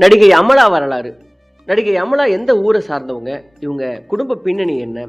நடிகை அமலா வரலாறு. நடிகை அமலா எந்த ஊரை சார்ந்தவங்க? இவங்க குடும்ப பின்னணி என்ன?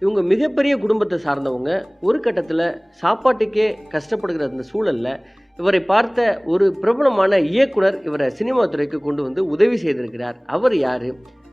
இவங்க மிகப்பெரிய குடும்பத்தை சார்ந்தவங்க. ஒரு கட்டத்தில் சாப்பாட்டுக்கே கஷ்டப்படுகிற அந்த சூழலில் இவரை பார்த்த ஒரு பிரபலமான இயக்குனர் இவரை சினிமா துறைக்கு கொண்டு வந்து உதவி செய்திருக்கிறார். அவர் யார்?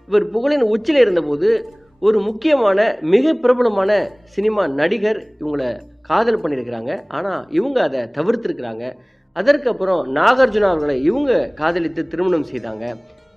இவர் புகழின் உச்சியில் இருந்தபோது ஒரு முக்கியமான மிக பிரபலமான சினிமா நடிகர் இவங்களை காதல் பண்ணியிருக்கிறாங்க. ஆனால் இவங்க அதை தவிர்த்திருக்கிறாங்க. அதற்கப்புறம் நாகார்ஜுனா அவர்களை இவங்க காதலித்து திருமணம் செய்தாங்க.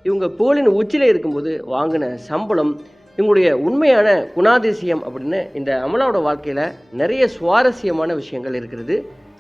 இவங்க புகழின் உச்சியில் இருக்கும்போது வாங்கின சம்பளம் இவங்களுடைய உண்மையான குணாதிசயம் அப்படின்னு இந்த அமலாவோட வாழ்க்கையில் நிறைய சுவாரஸ்யமான விஷயங்கள் இருக்கிறது.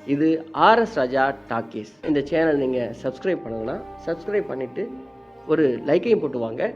இது ஆர்எஸ் ராஜா டாக்கீஸ். இந்த சேனல் நீங்கள் சப்ஸ்கிரைப் பண்ணுங்கன்னா சப்ஸ்கிரைப் பண்ணிவிட்டு ஒரு லைக்கையும் போட்டு வாங்க.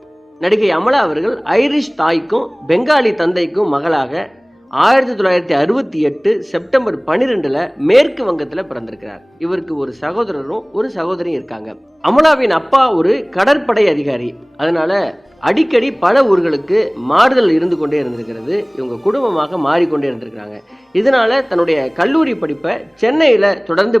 நடிகை அமலா அவர்கள் ஐரிஷ் தாய்க்கும் பெங்காலி தந்தைக்கும் மகளாக ஆயிரத்தி தொள்ளாயிரத்தி அறுபத்தி எட்டு செப்டம்பர் பனிரெண்டுல மேற்கு வங்கத்தில் பிறந்திருக்கிறார். இவருக்கு ஒரு சகோதரரும் ஒரு சகோதரியும் இருக்காங்க. அமலாவின் அப்பா ஒரு கடற்படை அதிகாரி. அதனால அடிக்கடி பல ஊர்களுக்கு மாறுதல் இருந்து கொண்டே இருந்திருக்கிறது. இவங்க குடும்பமாக மாறிக்கொண்டே இருந்திருக்கிறாங்க. இதனால தன்னுடைய கல்லூரி படிப்பை சென்னையில் தொடர்ந்து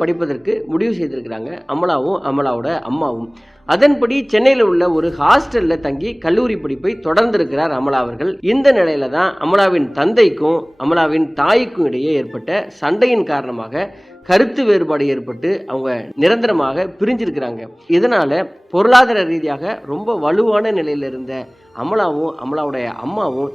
படிப்பதற்கு முடிவு செய்திருக்கிறாங்க. அமலாவும் அமலாவோட அம்மாவும். அதன்படி சென்னையில் உள்ள ஒரு ஹாஸ்டலில் தங்கி கல்லூரி படிப்பை தொடர்ந்திருக்கிறார் அமலா அவர்கள். இந்த நிலையில தான் அமலாவின் தந்தைக்கும் அமலாவின் தாய்க்கும் இடையே ஏற்பட்ட சண்டையின் காரணமாக கருத்து வேறுபாடு ஏற்பட்டு அவங்க நிரந்தரமாக பிரிஞ்சிருக்கிறாங்க. இதனால பொருளாதார ரீதியாக ரொம்ப வலுவான நிலையில் இருந்த அமலாவும் அமலாவுடைய அம்மாவும்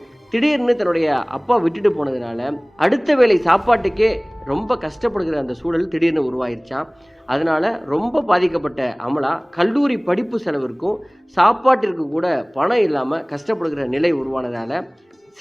திடீர்னு தன்னுடைய அப்பா விட்டுட்டு போனதுனால அடுத்த வேளை சாப்பாட்டுக்கே ரொம்ப கஷ்டப்படுகிற அந்த சூழல் திடீர்னு உருவாயிருச்சான் அதனால ரொம்ப பாதிக்கப்பட்ட அமலா கல்லூரி படிப்பு செலவிற்கும் சாப்பாட்டிற்கு கூட பணம் இல்லாமல் கஷ்டப்படுகிற நிலை உருவானதால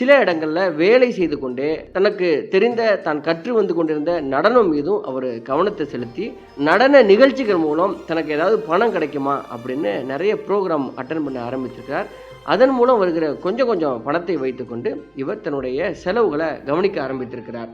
சில இடங்களில் வேலை செய்து கொண்டே தனக்கு தெரிந்த தான் கற்று வந்து கொண்டிருந்த நடனம் மீதும் அவர் கவனத்தை செலுத்தி நடன நிகழ்ச்சிகள் மூலம் தனக்கு ஏதாவது பணம் கிடைக்குமா அப்படின்னு நிறைய ப்ரோக்ராம் அட்டன் பண்ண ஆரம்பிச்சிருக்கார். அதன் மூலம் வருகிற கொஞ்சம் கொஞ்சம் பணத்தை வைத்துக்கொண்டு இவர் தன்னுடைய செலவுகளை கவனிக்க ஆரம்பித்திருக்கிறார்.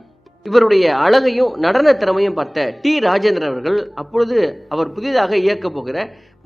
இவருடைய அழகையும் நடன திறமையும் பார்த்த டி. ராஜேந்திரன் அவர்கள் அப்பொழுது அவர் புதிதாக இயக்கப் போகிற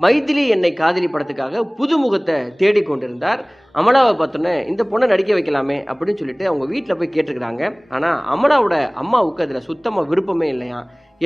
மைதிலி என்னை காதலி படத்துக்காக புதுமுகத்தை தேடி கொண்டிருந்தார் அமலாவை பார்த்தோன்னே இந்த பொண்ணை நடிக்க வைக்கலாமே அப்படின்னு சொல்லிட்டு அவங்க வீட்டில் போய் கேட்டிருக்கிறாங்க. ஆனால் அமலாவோட அம்மாவுக்கு அதில் சுத்தமாக விருப்பமே இல்லையா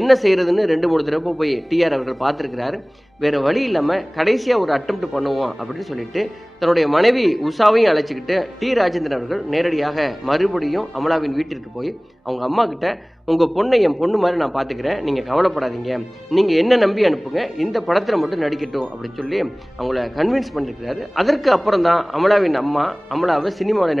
என்ன செய்கிறதுன்னு ரெண்டு மூணு தடவை போய் டிஆர் அவர்கள் பார்த்துருக்கிறாரு. வேறு வழி இல்லாமல் கடைசியாக ஒரு அட்டம்ப்ட் பண்ணுவோம் அப்படின்னு சொல்லிட்டு தன்னுடைய மனைவி உஷாவையும் அழைச்சிக்கிட்டு டி ராஜேந்திரன் அவர்கள் நேரடியாக மறுபடியும் அமலாவின் வீட்டிற்கு போய் அவங்க அம்மா கிட்ட உங்கள் பொண்ணை என் பொண்ணு மாதிரி நான் பார்த்துக்கிறேன். நீங்கள் கவலைப்படாதீங்க. நீங்கள் என்ன நம்பி அனுப்புங்க? இந்த படத்தில் மட்டும் நடிக்கட்டும். அப்படின்னு சொல்லி அவங்கள கன்வின்ஸ் பண்ணிருக்கிறாரு. அதற்கு அப்புறம் தான் அமலாவின் அம்மா அமலாவை சினிமாவில்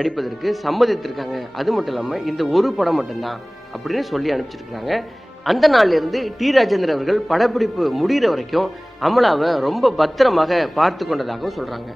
நடிப்பதற்கு சம்மதித்திருக்காங்க. அது மட்டும் இல்லாமல் இந்த ஒரு படம் மட்டும்தான் அப்படின்னு சொல்லி அனுப்பிச்சிருக்கிறாங்க. அந்த நாள்லேருந்து டி. ராஜேந்திரன் அவர்கள் படப்பிடிப்பு முடிகிற வரைக்கும் அமலாவை ரொம்ப பத்திரமாக பார்த்து கொண்டதாகவும் சொல்கிறாங்க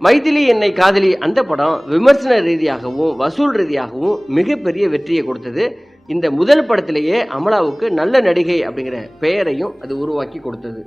மைதிலி என்னை காதலி அந்த படம் விமர்சன ரீதியாகவும் வசூல் ரீதியாகவும் மிகப்பெரிய வெற்றியை கொடுத்தது. இந்த முதல் படத்திலேயே அமலாவுக்கு நல்ல நடிகை அப்படிங்கிற பெயரையும் அது உருவாக்கி கொடுத்தது.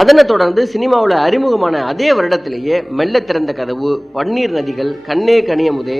அதனைத் தொடர்ந்து சினிமாவில் அறிமுகமான அதே வருடத்திலேயே மெல்ல திறந்த கதவு பன்னீர் நதிகள் கண்ணே கனியமுதே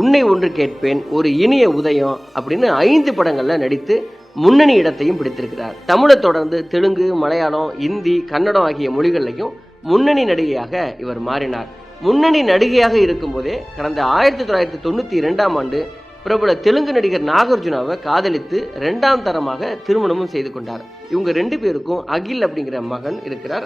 உன்னை ஒன்று கேட்பேன் ஒரு இனிய உதயம் அப்படின்னு ஐந்து படங்களில் நடித்து முன்னணி இடத்தையும் பிடித்திருக்கிறார். தமிழை தொடர்ந்து தெலுங்கு மலையாளம் இந்தி கன்னடம் ஆகிய மொழிகளையும் முன்னணி நடிகையாக இவர் மாறினார். முன்னணி நடிகையாக இருக்கும்போதே கடந்த ஆயிரத்தி தொள்ளாயிரத்தி தொண்ணூற்றி இரண்டாம் ஆண்டு பிரபல தெலுங்கு நடிகர் நாகார்ஜுனாவை காதலித்து ரெண்டாம் தரமாக திருமணமும் செய்து கொண்டார். இவங்க ரெண்டு பேருக்கும் அகில் அப்படிங்கிற மகன் இருக்கிறார்.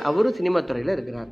அவரும் சினிமா துறையில் இருக்கிறார்.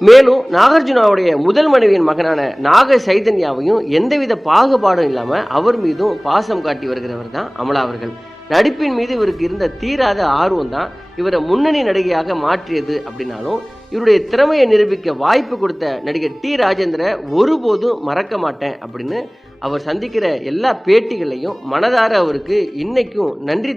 மேலும் நாகார்ஜுனாவுடைய முதல் மனைவியின் மகனான நாக சைதன்யாவையும் எந்தவித பாகுபாடும் இல்லாமல் அவர் மீதும் பாசம் காட்டி வருகிறவர் தான் அமலா அவர்கள். நடிப்பின் மீது இவருக்கு இருந்த தீராத ஆர்வம் தான் இவரை முன்னணி நடிகையாக மாற்றியது அப்படின்னாலும் இவருடைய திறமையை நிரூபிக்க வாய்ப்பு கொடுத்த நடிகர் டி ராஜேந்திர ஒருபோதும் மறக்க மாட்டேன் அப்படின்னு அவர் சந்திக்கிற எல்லா பேட்டிகளையும் மனதார அவருக்கு இன்னைக்கும் நன்றி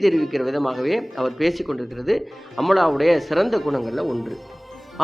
தெரிவிக்கிற விதமாகவே அவர் பேசி கொண்டிருக்கிறது. அமலாவுடைய சிறந்த குணங்களில் ஒன்று.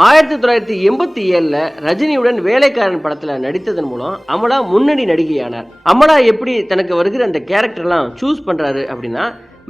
ஆயிரத்தி தொள்ளாயிரத்தி எண்பத்தி ஏழில் ரஜினியுடன் வேலைக்காரன் படத்தில் நடித்ததன் மூலம் அமலா முன்னணி நடிகையானார். அமலா எப்படி தனக்கு வருகிற அந்த கேரக்டர்லாம் சூஸ் பண்ணுறாரு அப்படின்னா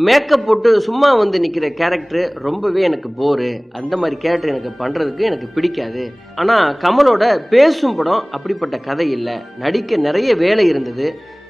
மேக்கப் போட்டு சும்மா வந்து நிற்கிற கேரக்டர் ரொம்பவே எனக்கு போரு அந்த மாதிரி கேரக்டர் எனக்கு பண்ணுறதுக்கு எனக்கு பிடிக்காது. ஆனால் கமலோட பேசும் படம் அப்படிப்பட்ட கதை இல்லை. நடிக்க நிறைய வேலை இருந்தது.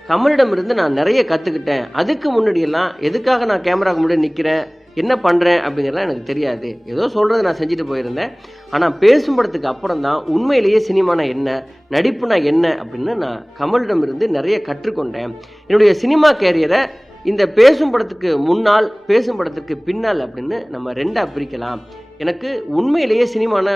கமலிடமிருந்து நான் நிறைய கற்றுக்கிட்டேன் அதுக்கு முன்னாடியெல்லாம் எதுக்காக நான் கேமராவுக்கு முன்னாடி நிற்கிறேன் என்ன பண்ணுறேன் அப்படிங்கிறலாம் எனக்கு தெரியாது. ஏதோ சொல்கிறத நான் செஞ்சுட்டு போயிருந்தேன். ஆனால் பேசும் படத்துக்கு அப்புறம் தான் உண்மையிலேயே சினிமானா என்ன? நடிப்புனா என்ன? அப்படின்னு நான் கமலிடம் இருந்து நிறைய கற்றுக்கொண்டேன். என்னுடைய சினிமா கேரியரை இந்த பேசும் படத்துக்கு முன்னால் பேசும் படத்துக்கு பின்னால் அப்படின்னு நம்ம ரெண்டாக பிரிக்கலாம். எனக்கு உண்மையிலேயே சினிமானா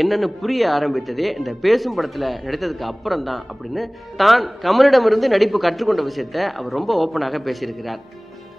என்னென்னு புரிய ஆரம்பித்ததே இந்த பேசும் படத்தில் நடித்ததுக்கு அப்புறம் தான் அப்படின்னு தான் கமலிடமிருந்து நடிப்பு கற்றுக்கொண்ட விஷயத்த அவர் ரொம்ப ஓப்பனாக பேசியிருக்கிறார்.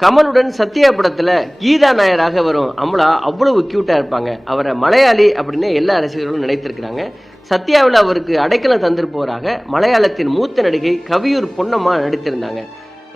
கமலுடன் சத்யா படத்தில் கீதா நாயராக வரும் அமலா அவ்வளவு க்யூட்டாக இருப்பாங்க. அவரை மலையாளி அப்படின்னு எல்லா ரசிகர்களும் நினைத்திருக்கிறாங்க. சத்யாவில் அவருக்கு அடைக்கலம் தந்திருப்பவராக மலையாளத்தின் மூத்த நடிகை கவியூர் பொன்னம்மா நடித்திருந்தாங்க.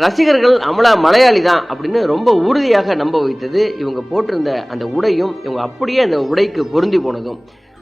ரசிகர்கள் அமலா மலையாளி தான் அப்படின்னு ரொம்ப உறுதியாக நம்ப வைத்தது இவங்க போட்டிருந்த அந்த உடையும் இவங்க அப்படியே அந்த உடைக்கு பொருந்தி போனதும்.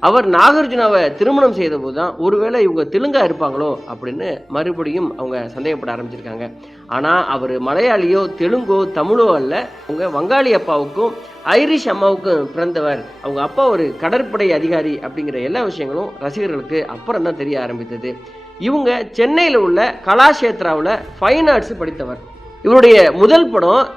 அவர் நாகார்ஜுனாவை திருமணம் செய்தபோது தான் ஒருவேளை இவங்க தெலுங்கா இருப்பாங்களோ அப்படின்னு மறுபடியும் அவங்க சந்தேகப்பட ஆரம்பிச்சிருக்காங்க. ஆனால் அவர் மலையாளியோ தெலுங்கோ தமிழோ அல்ல. அவங்க வங்காளி அப்பாவுக்கும் ஐரிஷ் அம்மாவுக்கும் பிறந்தவர். அவங்க அப்பா ஒரு கடற்படை அதிகாரி அப்படிங்கிற எல்லா விஷயங்களும் ரசிகர்களுக்கு அப்புறம் தான் தெரிய ஆரம்பித்தது. இவங்க சென்னையில் உள்ள கலாஷேத்ராவில் ஃபைன் ஆர்ட்ஸ் படித்தவர். இவருடைய முதல் படம்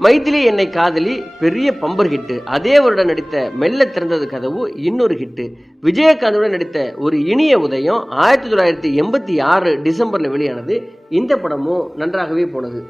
மைதிலி என்னை காதலி பெரிய பம்பர் ஹிட்டு அதே வருடம் நடித்த மெல்ல திறந்தது கதவு இன்னொரு ஹிட்டு விஜயகாந்துடன் நடித்த ஒரு இனிய உதயம் ஆயிரத்தி தொள்ளாயிரத்தி எண்பத்தி ஆறு டிசம்பரில் வெளியானது. இந்த படமும் நன்றாகவே போனது.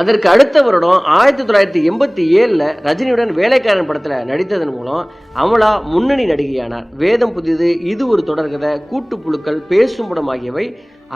அதற்கு அடுத்த வருடம் ஆயிரத்தி தொள்ளாயிரத்தி எண்பத்தி ஏழில் ரஜினியுடன் வேலைக்காரன் படத்தில் நடித்ததன் மூலம் அமலா முன்னணி நடிகையானார். வேதம் புதிது இது ஒரு தொடர்கதை கூட்டு புழுக்கள் பேசும் படம் ஆகியவை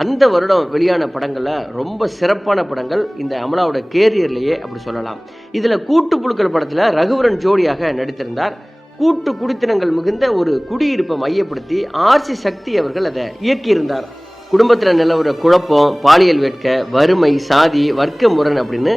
அந்த வருடம் வெளியான படங்களில் ரொம்ப சிறப்பான படங்கள் இந்த அமலாவோட கேரியர்லேயே அப்படி சொல்லலாம். இதில் கூட்டு புழுக்கள் படத்தில் ரகுவரன் ஜோடியாக நடித்திருந்தார். கூட்டு குடித்தனங்கள் மிகுந்த ஒரு குடியிருப்பை மையப்படுத்தி ஆர்சி சக்தி அவர்கள் அதை இயக்கியிருந்தார். குடும்பத்தில் நிலவுற குழப்பம் பாலியல் வேட்க வறுமை சாதி வர்க்க முரண் அப்படின்னு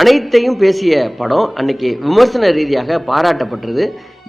அனைத்தையும் பேசிய படம் அன்னைக்கு விமர்சன ரீதியாக பாராட்டப்பட்டது.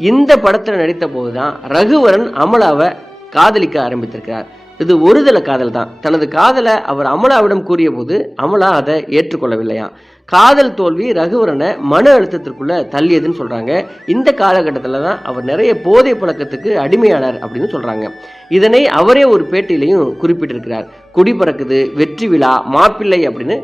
இந்த படத்தில் நடித்த போது தான் ரகுவரன் அமலாவை காதலிக்க ஆரம்பித்திருக்கிறார். இது ஒருதல காதல் தான். தனது காதலை அவர் அமலாவிடம் கூறிய போது அமலா அதை ஏற்றுக்கொள்ளவில்லையா காதல் தோல்வி ரகுவரனை மன அழுத்தத்திற்குள்ளே தள்ளியதுன்னு சொல்கிறாங்க இந்த காலகட்டத்தில் தான் அவர் நிறைய போதை பழக்கத்துக்கு அடிமையானார் அப்படின்னு சொல்றாங்க. இதனை அவரே ஒரு பேட்டியிலையும் குறிப்பிட்டிருக்கிறார். குடி பறக்குது வெற்றி விழா மாப்பிள்ளை அப்படின்னு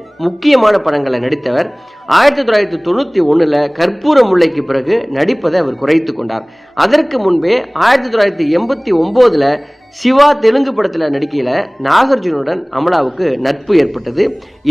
முக்கியமான படங்களை நடித்தவர். ஆயிரத்தி தொள்ளாயிரத்தி தொண்ணூற்றி ஒன்றில் கற்பூர முல்லைக்கு பிறகு நடிப்பதை அவர் குறைத்து கொண்டார். அதற்கு முன்பே ஆயிரத்தி தொள்ளாயிரத்தி எண்பத்தி ஒம்போதில் சிவா தெலுங்கு படத்தில் நடிக்கையில் நாகார்ஜுனுடன் அமலாவுக்கு நட்பு ஏற்பட்டது.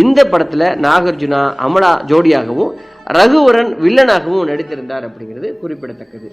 இந்த படத்தில் நாகார்ஜுனா அமலா ஜோடியாகவும் ரகுவரன் வில்லனாகவும் நடித்திருந்தார் அப்படிங்கிறது குறிப்பிடத்தக்கது.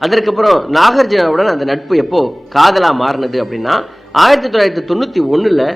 அதற்கப்புறம் நாகார்ஜுனாவுடன் அந்த நட்பு எப்போ காதலாக மாறினது அப்படின்னா ஆயிரத்தி தொள்ளாயிரத்தி தொண்ணூற்றி ஒன்றில்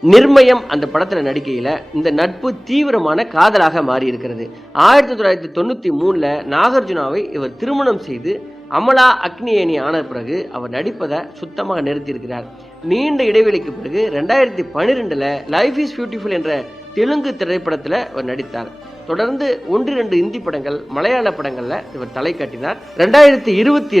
நிர்மயம் அந்த படத்தில் நடிக்கையில் இந்த நட்பு தீவிரமான காதலாக மாறி இருக்கிறது ஆயிரத்தி தொள்ளாயிரத்தி தொண்ணூற்றி மூணில் நாகார்ஜுனாவை இவர் திருமணம் செய்து அமலா அக்னியேனி ஆன பிறகு அவர் நடிப்பதை சுத்தமாக நிறுத்தியிருக்கிறார். நீண்ட இடைவெளிக்கு பிறகு ரெண்டாயிரத்தி பன்னிரெண்டில் லைஃப் இஸ் பியூட்டிஃபுல் என்ற தெலுங்கு திரைப்படத்தில் அவர் நடித்தார். தொடர்ந்து ஒன்று ரெண்டு இந்தி படங்கள் மலையாள படங்களில் இவர் தலை காட்டினார். ரெண்டாயிரத்தி இருபத்தி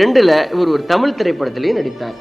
ரெண்டில் இவர் ஒரு தமிழ் திரைப்படத்திலையும் நடித்தார்.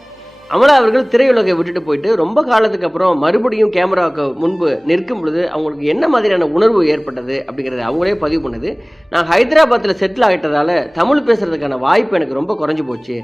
அமலா அவர்கள் திரையுலகை விட்டுட்டு போயிட்டு ரொம்ப காலத்துக்கு அப்புறம் மறுபடியும் கேமராவுக்கு முன்பு நிற்கும் பொழுது அவங்களுக்கு என்ன மாதிரியான உணர்வு ஏற்பட்டது அப்படிங்கிறத அவங்களே பதிவு பண்ணுது. நான் ஹைதராபாத்தில் செட்டில் ஆகிட்டதால தமிழ் பேசுறதுக்கான வாய்ப்பு எனக்கு ரொம்ப குறைஞ்சு போச்சு.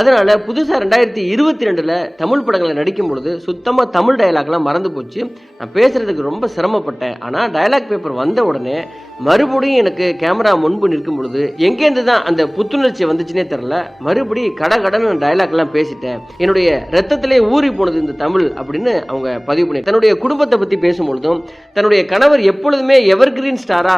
அதனால புதுசாக ரெண்டாயிரத்தி இருபத்தி ரெண்டில் தமிழ் படங்களை நடிக்கும் பொழுது சுத்தமாக தமிழ் டயலாக்லாம் மறந்து போச்சு. நான் பேசுறதுக்கு ரொம்ப சிரமப்பட்டேன். ஆனால் டயலாக் பேப்பர் வந்த உடனே மறுபடியும் எனக்கு கேமரா முன்பு நிற்கும் பொழுது எங்கேருந்து தான் அந்த புத்துணர்ச்சி வந்துச்சுன்னே தெரில மறுபடியும் கட கடன் டயலாக்லாம் பேசிட்டேன். என்னுடைய ரத்தத்திலே ஊறி போனது இந்த தமிழ் அப்படின்னு அவங்க பதிவு பண்ணி தன்னுடைய குடும்பத்தை பற்றி பேசும்பொழுதும் தன்னுடைய கணவர் எப்பொழுதுமே எவர் கிரீன் ஸ்டாரா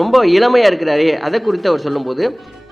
ரொம்ப இளமையா இருக்கிறாரே அதை குறித்து அவர் சொல்லும்போது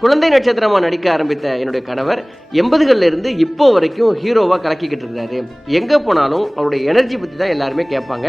குழந்தை நட்சத்திரமா நடிக்க ஆரம்பித்த என்னுடைய கணவர் எண்பதுகள்ல இருந்து இப்போ வரைக்கும் ஹீரோவா கலக்கிக்கிட்டு இருக்கிறாரு. எங்க போனாலும் அவருடைய எனர்ஜி பத்தி தான் எல்லாருமே கேட்பாங்க.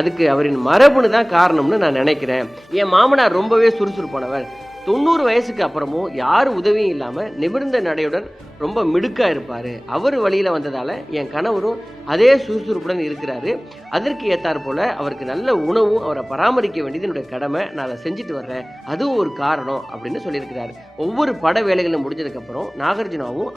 அதுக்கு அவரின் மரபுன்னு தான் காரணம்னு நான் நினைக்கிறேன். என் மாமனார் ரொம்பவே சுறுசுறுப்பானவர். தொண்ணூறு வயசுக்கு அப்புறமும் யார் உதவியும் இல்லாமல் நிமிர்ந்த நடையுடன் ரொம்ப மிடுக்காக இருப்பார். அவர் வழியில் வந்ததால் என் கணவரும் அதே சுறுசுறுப்புடன் இருக்கிறாரு. அதற்கு ஏத்தாற் போல் அவருக்கு நல்ல உணவும் அவரை பராமரிக்க வேண்டியது என்னுடைய கடமை. நான் அதை செஞ்சுட்டு வர்றேன். அதுவும் ஒரு காரணம் அப்படின்னு சொல்லியிருக்கிறார். ஒவ்வொரு பட வேலைகளும் முடிஞ்சதுக்கப்புறம் நாகார்ஜுனாவும்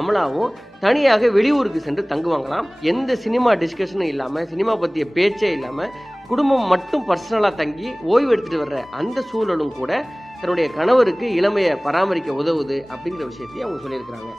அமலாவும் தனியாக வெளியூருக்கு சென்று தங்குவாங்களாம். எந்த சினிமா டிஸ்கஷனும் இல்லாமல் சினிமா பற்றிய பேச்சே இல்லாமல் குடும்பம் மட்டும் பர்சனலாக தங்கி ஓய்வு எடுத்துகிட்டு வர்ற அந்த சூழலும் கூட தன்னுடைய கணவருக்கு இளமையை பராமரிக்க உதவுது அப்படிங்கிற விஷயத்தையும் அவங்க சொல்லியிருக்கிறாங்க.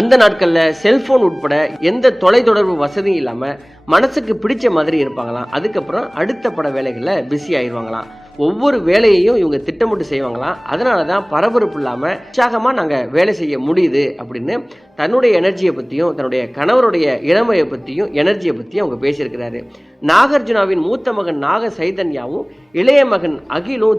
அந்த நாட்களில் செல்ஃபோன் உட்பட எந்த தொலைத்தொடர்பு வசதியும் இல்லாமல் மனசுக்கு பிடிச்ச மாதிரி இருப்பாங்களாம். அதுக்கப்புறம் அடுத்த பட வேலைகளில் பிஸி ஆயிடுவாங்களாம் ஒவ்வொரு வேலையையும் இவங்க திட்டமிட்டு செய்வாங்களாம் அதனால தான் பரபரப்பு இல்லாமல் உற்சாகமாக நாங்கள் வேலை செய்ய முடியுது அப்படின்னு தன்னுடைய எனர்ஜியை பற்றியும் தன்னுடைய கணவருடைய இளமையை பற்றியும் எனர்ஜியை பற்றியும் அவங்க பேசியிருக்கிறாரு. நாகார்ஜுனாவின் மூத்த மகன் நாக சைதன்யாவும் இளைய மகன் அகிலும்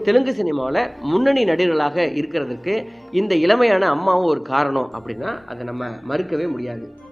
தெலுங்கு சினிமாவில் முன்னணி நடிகர்களாக இருக்கிறதுக்கு இந்த இளமையான அம்மாவும் ஒரு காரணம் அப்படின்னா அதை நம்ம மறுக்கவே முடியாது.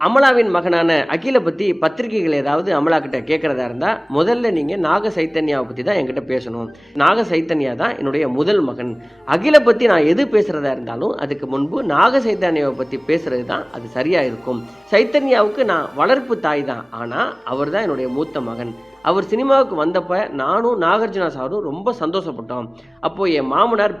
அமலாவின் மகனான அகிலை பற்றி பத்திரிகைகள் ஏதாவது அமலா கிட்ட கேட்குறதா இருந்தால் முதல்ல நீங்கள் நாக சைத்தன்யாவை பற்றி தான் என்கிட்ட பேசணும். நாக சைத்தன்யா தான் என்னுடைய முதல் மகன். அகிலை பற்றி நான் எது பேசுகிறதா இருந்தாலும் அதுக்கு முன்பு நாக சைத்தன்யாவை பற்றி பேசுறது தான் அது சரியாக இருக்கும். சைத்தன்யாவுக்கு நான் வளர்ப்பு தாய் தான். ஆனால் அவர் தான் என்னுடைய மூத்த மகன். அவர் சினிமாவுக்கு வந்தப்ப நானும் நாகார்ஜுனா சாரும் ரொம்ப சந்தோஷப்பட்டோம். அப்போது என் மாமனார்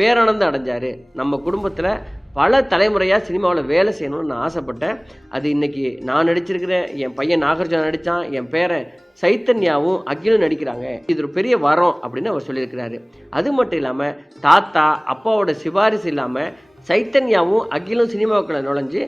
பேரானந்தம் அடைஞ்சார். நம்ம குடும்பத்தில் பல தலைமுறையாக சினிமாவில் வேலை செய்யணும்னு நான் ஆசைப்பட்டேன். அது இன்னைக்கு நான் நடிச்சிருக்கிறேன் என் பையன் நாகார்ஜுனா நடித்தான் என் பேரன் சைத்தன்யாவும் அகிலும் நடிக்கிறாங்க. இது ஒரு பெரிய வரம் அப்படின்னு அவர் சொல்லியிருக்கிறாரு. அது மட்டும் இல்லாமல் தாத்தா அப்பாவோட சிபாரிசு இல்லாமல் சைத்தன்யாவும் அகிலும் சினிமாவுக்குள்ள நுழைஞ்சு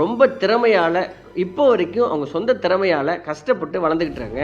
ரொம்ப திறமையால் இப்போ வரைக்கும் அவங்க சொந்த திறமையால் கஷ்டப்பட்டு வளர்ந்துக்கிட்டுறாங்க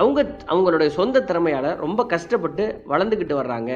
அவங்க அவங்களுடைய சொந்த திறமையால் ரொம்ப கஷ்டப்பட்டு வளர்ந்துக்கிட்டு வர்றாங்க.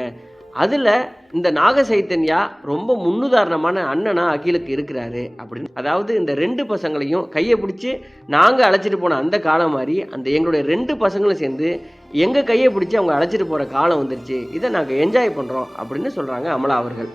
அதில் இந்த நாக சைத்தன்யா ரொம்ப முன்னுதாரணமான அண்ணனா அகிலுக்கு இருக்கிறாரு அப்படின்னு. அதாவது இந்த ரெண்டு பசங்களையும் கையை பிடிச்சி நாங்கள் அழைச்சிட்டு போன அந்த காலம் மாதிரி அந்த எங்களுடைய ரெண்டு பசங்களும் சேர்ந்து எங்கள் கையை பிடிச்சி அவங்க அழைச்சிட்டு போகிற காலம் வந்துருச்சு. இதை நாங்கள் என்ஜாய் பண்ணுறோம் அப்படின்னு சொல்கிறாங்க அமலா அவர்கள்.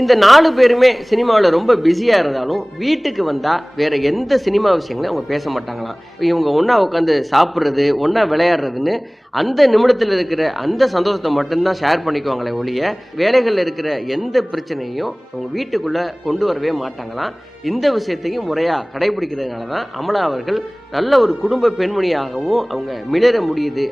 இந்த நாலு பேருமே சினிமாவில் ரொம்ப பிஸியாக இருந்தாலும் வீட்டுக்கு வந்தால் வேறு எந்த சினிமா விஷயங்களையும் அவங்க பேச மாட்டாங்களாம். இவங்க ஒன்றா உட்காந்து சாப்பிட்றது ஒன்றா விளையாடுறதுன்னு அந்த நிமிடத்தில் இருக்கிற அந்த சந்தோஷத்தை மட்டும்தான் ஷேர் பண்ணிக்குவாங்களே ஒழிய வேலைகளில் இருக்கிற எந்த பிரச்சனையும் அவங்க வீட்டுக்குள்ளே கொண்டு வரவே மாட்டாங்களாம். இந்த விஷயத்தையும் முறையாக கடைபிடிக்கிறதுனால தான் அமலா அவர்கள் நல்ல ஒரு குடும்ப பெண்மணியாகவும் அவங்க மிளற முடியுது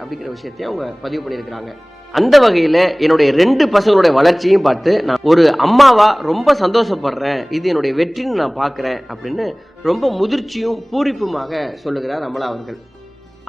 அப்படிங்கிற விஷயத்தையும் அவங்க பதிவு பண்ணியிருக்கிறாங்க. அந்த வகையில் என்னுடைய ரெண்டு பசங்களுடைய வளர்ச்சியும் பார்த்து நான் ஒரு அம்மாவா ரொம்ப சந்தோஷப்படுறேன் இது என்னுடைய வெற்றின்னு நான் பார்க்குறேன் அப்படின்னு ரொம்ப முதிர்ச்சியும் பூரிப்புமாக சொல்லுகிறார் அமலா அவர்கள்.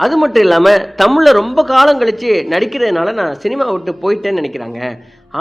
அது மட்டும் இல்லாமல் தமிழில் ரொம்ப காலம் கழித்து நடிக்கிறதுனால நான் சினிமா விட்டு போயிட்டேன்னு நினைக்கிறாங்க.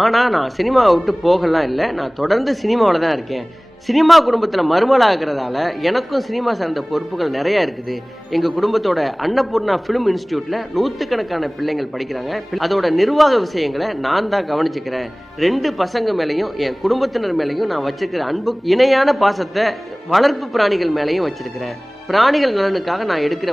ஆனால் நான் சினிமாவை விட்டு போகலாம் இல்லை நான் தொடர்ந்து சினிமாவில் தான் இருக்கேன். சினிமா குடும்பத்தில் மருமலாகிறதால எனக்கும் சினிமா சார்ந்த பொறுப்புகள் நிறையா இருக்குது. எங்கள் குடும்பத்தோட அன்னபூர்ணா ஃபிலிம் இன்ஸ்டியூட்டில் நூற்றுக்கணக்கான பிள்ளைங்கள் படிக்கிறாங்க. அதோட நிர்வாக விஷயங்களை நான் தான் கவனிச்சுக்கிறேன். ரெண்டு பசங்க மேலேயும் என் குடும்பத்தினர் மேலேயும் நான் வச்சுருக்கிற அன்பு இணையான பாசத்தை வளர்ப்பு பிராணிகள் மேலேயும் வச்சுருக்கிறேன். பிராணிகள் நலனுக்காக நான் எடுக்கிற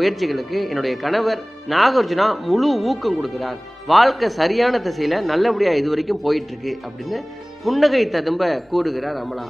முயற்சிகளுக்கு என்னுடைய கணவர் நாகார்ஜுனா முழு ஊக்கம் கொடுக்கிறார். வாழ்க்கை சரியான திசையில் நல்லபடியாக இது வரைக்கும் போயிட்டுருக்கு அப்படின்னு புன்னகை ததும்ப கூறுகிறார் அமலா.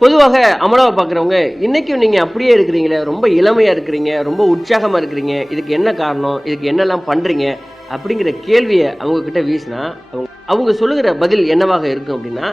பொதுவாக அமலாவை பார்க்குறவங்க இன்றைக்கும் நீங்கள் அப்படியே இருக்கிறீங்களே ரொம்ப இளமையாக இருக்கிறீங்க ரொம்ப உற்சாகமாக இருக்கிறீங்க இதுக்கு என்ன காரணம் இதுக்கு என்னெல்லாம் பண்ணுறீங்க அப்படிங்கிற கேள்வியை அவங்கக்கிட்ட வீசினா அவங்க அவங்க சொல்லுகிற பதில் என்னவாக இருக்கும் அப்படின்னா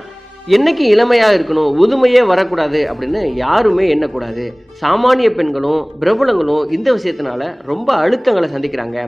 என்னைக்கு இளமையாக இருக்கணும் உதுமையே வரக்கூடாது அப்படின்னு யாருமே எண்ணக்கூடாது. சாமானிய பெண்களும் பிரபலங்களும் இந்த விஷயத்தினால ரொம்ப அழுத்தங்களை சந்திக்கிறாங்க.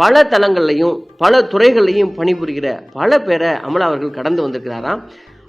பல தளங்கள்லையும் பல துறைகள்லையும் பணிபுரிகிற பல பேரை அமலா அவர்கள் கடந்து வந்திருக்கிறாராம்.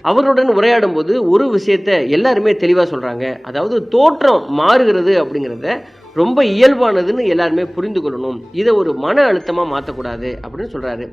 அவர்களுடன் உரையாடும் போது ஒரு விஷயத்த எல்லாருமே தெளிவாக சொல்கிறாங்க அதாவது தோற்றம் மாறுகிறது அப்படிங்கிறத ரொம்ப இயல்பானதுன்னு எல்லாருமே புரிந்து கொள்ளணும். இதை ஒரு மன அழுத்தமாக மாற்றக்கூடாது அப்படின்னு சொல்கிறாரு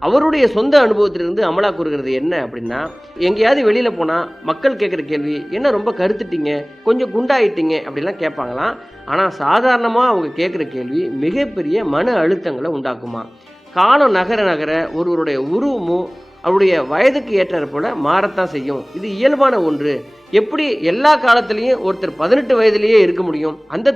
அவருடைய சொந்த அனுபவத்திலிருந்து அமலா கூறுகிறது என்ன அப்படின்னா எங்கேயாவது வெளியில் போனால் மக்கள் கேட்குற கேள்வி என்ன ரொம்ப கருத்துட்டீங்க? கொஞ்சம் குண்டாயிட்டீங்க அப்படிலாம் கேட்பாங்களாம். ஆனால் சாதாரணமாக அவங்க கேட்குற கேள்வி மிகப்பெரிய மன அழுத்தங்களை உண்டாக்குமா. காலம் நகர நகர ஒருவருடைய உருவமும் அவருடைய வயதுக்கு ஏற்றாற் போல மாறத்தான் செய்யும். இது இயல்பான ஒன்று. எப்படி எல்லா காலத்துலேயும் ஒருத்தர் பதினெட்டு வயதிலேயே இருக்க முடியும்? அந்த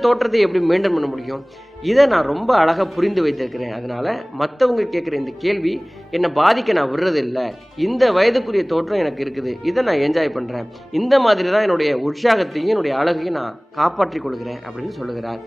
தோற்றத்தை எப்படி மெயின்டைன் பண்ண முடியும்? இதை நான் ரொம்ப அழகாக புரிந்து வைத்திருக்கிறேன். அதனால் மற்றவங்க கேட்குற இந்த கேள்வி என்னை பாதிக்க நான் விடுறதில்லை. இந்த வயதுக்குரிய தோற்றம் எனக்கு இருக்குது. இதை நான் என்ஜாய் பண்ணுறேன் இந்த மாதிரி தான் என்னுடைய உற்சாகத்தையும் என்னுடைய அழகையும் நான் காப்பாற்றிக் கொள்கிறேன் அப்படின்னு சொல்லுகிறார்.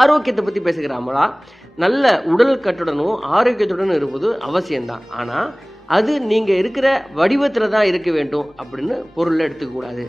ஆரோக்கியத்தை பற்றி பேசுகிற அமலா. நல்ல உடல் கட்டுடனும் ஆரோக்கியத்துடனும் இருப்பது அவசியம்தான். ஆனால் அது நீங்கள் இருக்கிற வடிவத்தில் தான் இருக்க வேண்டும் அப்படின்னு பொருளை எடுத்துக்கக்கூடாது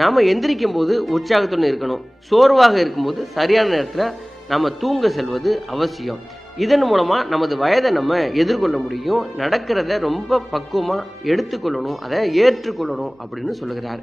நாம் எந்திரிக்கும் போது உற்சாகத்துடன் இருக்கணும். சோர்வாக இருக்கும்போது சரியான நேரத்தில் நம்ம தூங்க செல்வது அவசியம். இதன் மூலமாக நமது வயதை நம்ம எதிர்கொள்ள முடியும். நடக்கிறத ரொம்ப பக்குவமாக எடுத்துக்கொள்ளணும். அதை ஏற்றுக்கொள்ளணும் அப்படின்னு சொல்லுகிறார்.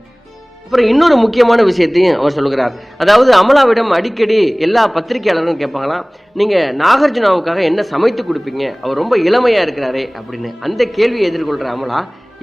அப்புறம் இன்னொரு முக்கியமான விஷயத்தையும் அவர் சொல்லுகிறார். அதாவது அமலாவிடம் அடிக்கடி எல்லா பத்திரிகையாளரும் கேட்பாங்களாம் நீங்கள் நாகார்ஜுனாவுக்காக என்ன சமைத்து கொடுப்பீங்க? அவர் ரொம்ப இளமையாக இருக்கிறாரே அப்படின்னு. அந்த கேள்வியை எதிர்கொள்கிற அமலா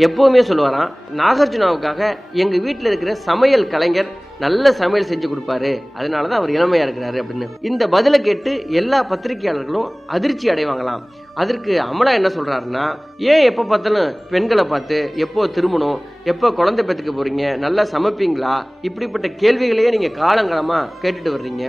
எப்போவுமே சொல்லுவாராம் நாகார்ஜுனாவுக்காக எங்கள் வீட்டில் இருக்கிற சமையல் கலைஞர் நல்ல சமையல் செஞ்சு கொடுப்பாரு. அதனால தான் அவர் இளமையாக இருக்கிறாரு அப்படின்னு. இந்த பதிலை கேட்டு எல்லா பத்திரிகையாளர்களும் அதிர்ச்சி அடைவாங்களாம். அதற்கு அமலா என்ன சொல்கிறாருன்னா ஏன் எப்போ பார்த்தாலும் பெண்களை பார்த்து எப்போ திருமணம் எப்போ குழந்தை பெற்றுக்க போகிறீங்க நல்லா சமைப்பீங்களா? இப்படிப்பட்ட கேள்விகளையே நீங்கள் காலங்காலமாக கேட்டுட்டு வர்றீங்க.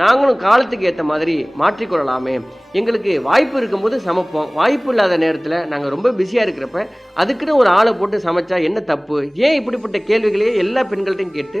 நாங்களும் காலத்துக்கு ஏற்ற மாதிரி மாற்றிக்கொள்ளலாமே எங்களுக்கு வாய்ப்பு இருக்கும்போது சமைப்போம். வாய்ப்பு இல்லாத நேரத்தில் நாங்கள் ரொம்ப பிஸியாக இருக்கிறப்ப அதுக்குன்னு ஒரு ஆளை போட்டு சமைச்சா என்ன தப்பு? ஏன் இப்படிப்பட்ட கேள்விகளையே எல்லா பெண்கள்ட்டையும் கேட்டு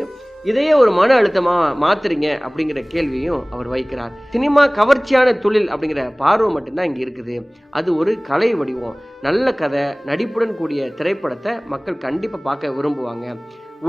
இதையே ஒரு மன அழுத்தமாக மாத்துறீங்க அப்படிங்கிற கேள்வியும் அவர் வைக்கிறார். சினிமா கவர்ச்சியான தொழில் அப்படிங்கிற பார்வை மட்டும்தான் இங்கே இருக்குது. அது ஒரு கலை வடிவம். நல்ல கதை நடிப்புடன் கூடிய திரைப்படத்தை மக்கள் கண்டிப்பாக பார்க்க விரும்புவாங்க.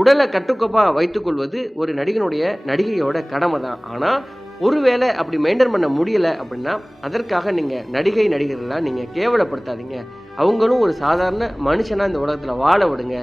உடலை கட்டுக்கோப்பாக வைத்துக்கொள்வது ஒரு நடிகனுடைய நடிகையோட கடமை தான் ஆனால் ஒருவேளை அப்படி மெயின்டைன் பண்ண முடியலை அப்படின்னா அதற்காக நீங்கள் நடிகை நடிகர்கள்லாம் நீங்கள் கேவலப்படுத்தாதீங்க. அவங்களும் ஒரு சாதாரண மனுஷனாக இந்த உலகத்தில் வாழ விடுங்க.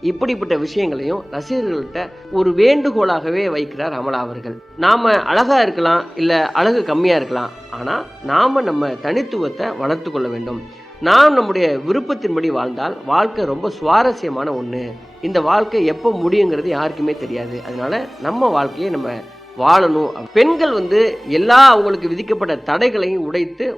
இப்படிப்பட்ட விஷயங்களையும் ரசிகர்கள்ட்ட ஒரு வேண்டுகோளாகவே வைக்கிறார் அமலா அவர்கள். நாம அழகா இருக்கலாம் இல்ல அழகு கம்மியா இருக்கலாம். ஆனா நாம நம்ம தனித்துவத்தை வளர்த்து கொள்ள வேண்டும். நாம் நம்முடைய விருப்பத்தின்படி வாழ்ந்தால் வாழ்க்கை ரொம்ப சுவாரஸ்யமான ஒன்று இந்த வாழ்க்கை எப்போ முடியுங்கிறது யாருக்குமே தெரியாது. அதனால நம்ம வாழ்க்கையை நம்ம வாழணும். பெண்கள் வந்து எல்லா அவங்களுக்கு விதிக்கப்பட்ட தடைகளையும் உடைத்து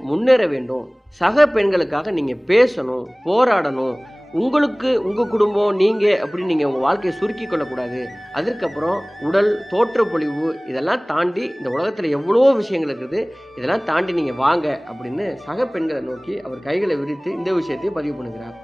முன்னேற வேண்டும். சக பெண்களுக்காக நீங்கள் பேசணும் போராடணும். உங்களுக்கு உங்கள் குடும்பம் நீங்கள் அப்படின்னு நீங்கள் உங்கள் வாழ்க்கையை சுருக்கி கொள்ளக்கூடாது. அதற்கப்புறம் உடல் தோற்றப்பொழிவு இதெல்லாம் தாண்டி இந்த உலகத்தில் எவ்வளோ விஷயங்கள் இருக்குது இதெல்லாம் தாண்டி நீங்கள் வாங்க அப்படின்னு சக பெண்களை நோக்கி அவர் கைகளை விரித்து இந்த விஷயத்தையும் பதிவு பண்ணுகிறார்.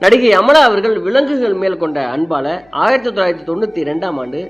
நடிகை அமலா அவர்கள் விலங்குகள் மேல் கொண்ட அன்பால ஆயிரத்தி தொள்ளாயிரத்தி தொண்ணூற்றி ரெண்டாம் ஆண்டு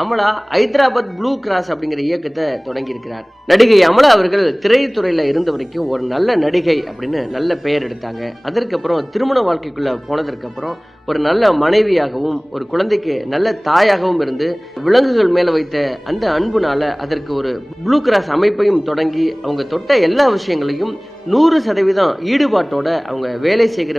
அமலா ஹைதராபாத் ப்ளூ கிராஸ் அப்படிங்கிற இயக்கத்தை தொடங்கியிருக்கிறார். நடிகை அமலா அவர்கள் திரைத்துறையில் இருந்த வரைக்கும் ஒரு நல்ல நடிகை அப்படின்னு நல்ல பெயர் எடுத்தாங்க. அதற்கப்புறம் திருமண வாழ்க்கைக்குள்ளே போனதற்கப்புறம் ஒரு நல்ல மனைவியாகவும் ஒரு குழந்தைக்கு நல்ல தாயாகவும் இருந்து விலங்குகள் மேலே வைத்த அந்த அன்புனால அதற்கு ஒரு ப்ளூ கிராஸ் அமைப்பையும் தொடங்கி அவங்க தொட்ட எல்லா விஷயங்களையும் நூறு சதவீதம் ஈடுபாட்டோட அவங்க வேலை செய்கிற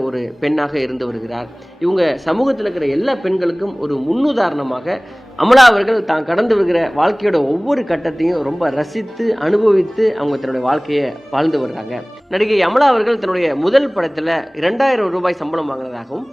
ஒரு பெண்ணாக இருந்து வருகிறார். இவங்க சமூகத்தில் இருக்கிற எல்லா பெண்களுக்கும் ஒரு முன்னுதாரணமாக அமலா அவர்கள் தான் கடந்து வருகிற வாழ்க்கையோட ஒவ்வொரு கட்டத்தையும் ரொம்ப ரசித்து அனுபவித்து அவங்க தன்னுடைய வாழ்க்கையை வாழ்ந்து வர்றாங்க. நடிகை அமலா அவர்கள் தன்னுடைய முதல் படத்தில் இரண்டாயிரம் ரூபாய் சம்பளம் வாங்கினதாகவும்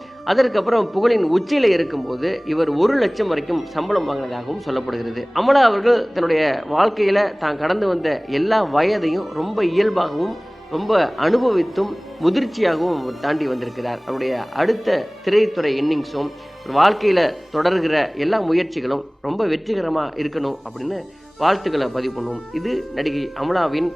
அதுக்கப்புறம் புகழின் உச்சியில் இருக்கும்போது இவர் ஒரு லட்சம் வரைக்கும் சம்பளம் வாங்கினதாகவும் சொல்லப்படுகிறது. அமலா அவர்கள் தன்னுடைய வாழ்க்கையில் தான் கடந்து வந்த எல்லா வயதையும் ரொம்ப இயல்பாகவும் ரொம்ப அனுபவித்தும் முதிர்ச்சியாகவும் அவர் தாண்டி வந்திருக்கிறார். அவருடைய அடுத்த திரைத்துறை இன்னிங்ஸும் வாழ்க்கையில் தொடர்கிற எல்லா முயற்சிகளும் ரொம்ப வெற்றிகரமாக இருக்கணும் அப்படின்னு வாழ்த்துக்களை பதிவு பண்ணுவோம். இது நடிகை அமலாவின்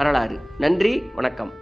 வரலாறு. நன்றி வணக்கம்.